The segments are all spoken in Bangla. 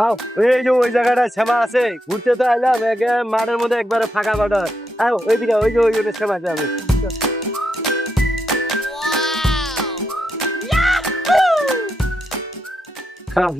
আও এই যে ওই জায়গাটা শ্যামা আছে ঘুরতে তো আইলাম একে মাঠের মধ্যে একবারে ফাঁকা আও ওইদিকে ওই যে ওই শ্যামা আছে আমি।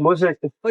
বসে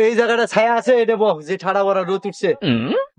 এই জায়গাটা ছায়া আছে এটা বহ যে ঠাড়া বড় রোদ উঠছে।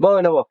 বহ না বহ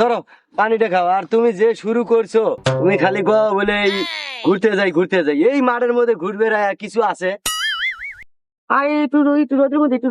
ধরো পানিটা খাও আর তুমি যে শুরু করছ তুমি খালি গো বলে ঘুরতে যাই ঘুরতে যাই। এই মাঠের মধ্যে ঘুরবে কিছু আছে? আর একটু একটু রোদের মধ্যে একটু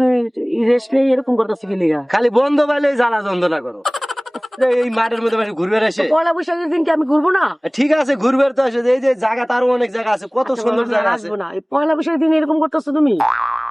রেস্ট নেই এরকম করতেছে খালি বন্ধ পাইলে জ্বালা যন্ত্রণা করো। এই মাঠের মধ্যে ঘুরবে আসে পয়লা বৈশাখের দিন কি আমি ঘুরবো না? ঠিক আছে ঘুরবে তো আসে এই যে জায়গা তারও অনেক জায়গা আছে। কত সুন্দর জায়গা আছে। আসব না। এই পয়লা বৈশাখের দিন এরকম করতেছো তুমি?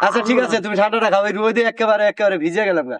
আচ্ছা ঠিক আছে তুমি ঠান্ডাটা খাও। রোদে একেবারে একেবারে ভিজে গেলাম না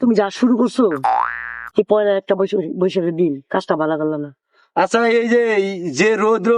তুমি যা শুরু করছ এই পয়লা একটা বৈশাখ বৈশাখের দিন কাজটা ভালো করল না। আচ্ছা এই যে এই যে রোদ্র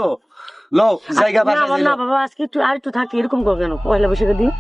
লো জায়গা না বাসা বাবা, না বাবা আজকে একটু আর একটু থাকি এরকম করো কেন? পয়লা বৈশাখের দিন।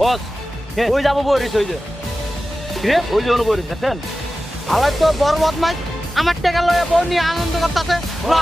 বস ওই যাব বরিস ওই যে। রে ওই যে বরিস দেখেন আলাই তো বড় বদমাইশ আমার টাকা লয়ে বউ নিয়ে আনন্দ করতেছে। বলে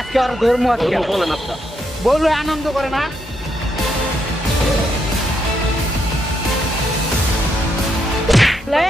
আজকে আর ধর্ম আজকে। বলেন আপনার বউ আনন্দ করে না?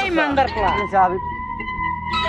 এই পোলা।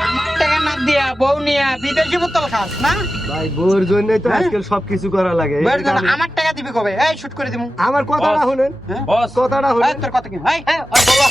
আমার টাকা না দিয়া বউ নিয়ে বিদেশি বোতল খাস না? ভাই বউর জন্যই তো আজকাল সবকিছু করা লাগে। এই বের কর, আমি- আমার টাকা দিবি কবে? এই শুট করে দিমু। আমার কথাটা শুনেন। হ্যাঁ? বস। কথাটা শুনেন। তোর কথা কি? এই এই বলো।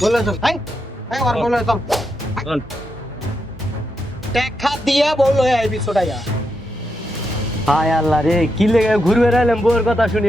বলে চল এই এই ওর বলে চল। চল। টাকা দিয়া বউ লয়ে আইবি ছোটাইয়া। হায় আল্লাহ রে কি লেগে ঘুরবে রাইলাম বউর কথা শুনি?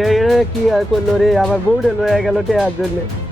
কি আর করল রে? আমার বউটা লয়ে গেল টেয়ার জন্য।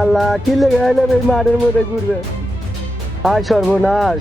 আল্লাহ কি লেগে আইলাম এই মাঠের মধ্যে ঘুরবে? আয় সর্বনাশ।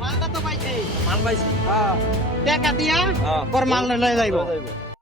মাল পাইছি। মাল পাইছি। টাকা দিয়া পর মাল লয়ে যাইব।